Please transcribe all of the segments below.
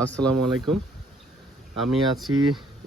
আসসালামু আলাইকুম। আমি আছি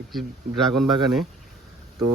একটি ড্রাগন বাগানে। তো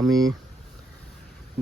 আমি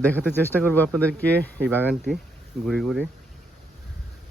দেখাতে চেষ্টা করব আপনাদেরকে এই বাগানটি ঘুরে ঘুরে।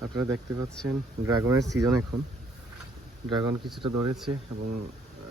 আপনারা দেখতে পাচ্ছেন ড্রাগনের সিজন এখন। ড্রাগন কিছুটা ধরেছে এবং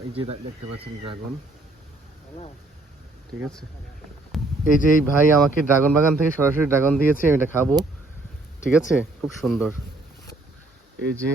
এই যে দেখতে পাচ্ছেন ড্রাগন। ঠিক আছে? এই যে এই ভাই আমাকে ড্রাগন বাগান থেকে সরাসরি ড্রাগন দিয়েছে, আমি এটা খাব। ঠিক আছে? খুব সুন্দর। এই যে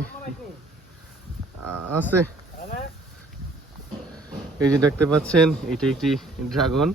আছে। এই যে দেখতে পাচ্ছেন, এটা একটি ড্রাগন।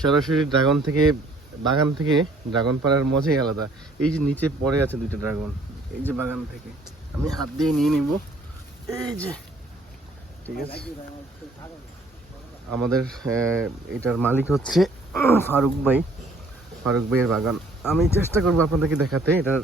সরাসরি ড্রাগন থেকে, বাগান থেকে ড্রাগন পাড়ার মজাই আলাদা। এই যে নিচে পড়ে আছে দুইটা ড্রাগন, এই যে বাগান থেকে। আমি হাত দিয়ে নিয়ে নিব। এই যে, ঠিক আছে। আমাদের এটার মালিক হচ্ছে ফারুক ভাই। ফারুক ভাইয়ের বাগান। আমি চেষ্টা করব আপনাদেরকে দেখাতে, এটার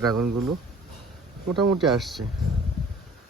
ড্রাগনগুলো। মোটামুটি আসছে।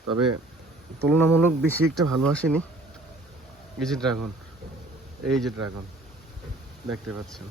তবে তুলনামূলক বেশি একটা ভালো আসেনি এই যে ড্রাগন, এই যে ড্রাগন, দেখতে পাচ্ছেন।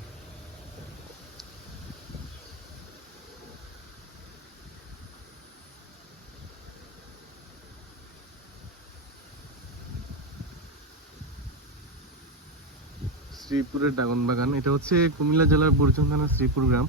শ্রীপুরের ড্রাগন বাগান, এটা হচ্ছে কুমিল্লা জেলার বুরজন থানার শ্রীপুর গ্রাম।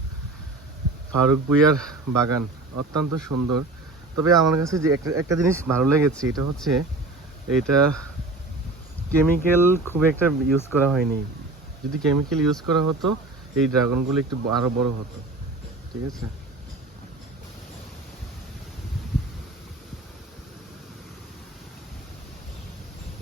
ফারুক ভুইয়ার বাগান, অত্যন্ত সুন্দর। তবে আমার কাছে যে একটা একটা জিনিস ভালো লেগেছে, এটা হচ্ছে এটা কেমিক্যাল খুব একটা ইউজ করা হয়নি। যদি কেমিক্যাল ইউজ করা হতো, এই ড্রাগনগুলো একটু আরও বড় হতো। ঠিক আছে?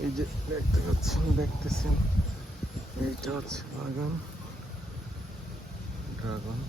এই যে দেখতে পাচ্ছেন, দেখতেছেন, এইটা হচ্ছে বাগান ড্রাগন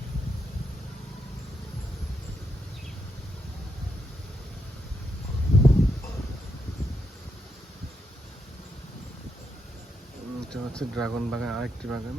এটা হচ্ছে ড্রাগন বাগান আরেকটি বাগান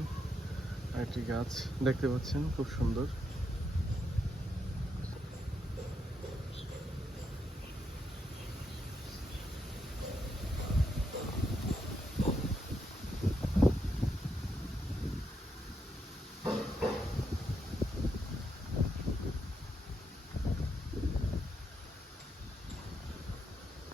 আরেকটি গাছ দেখতে পাচ্ছেন খুব সুন্দর।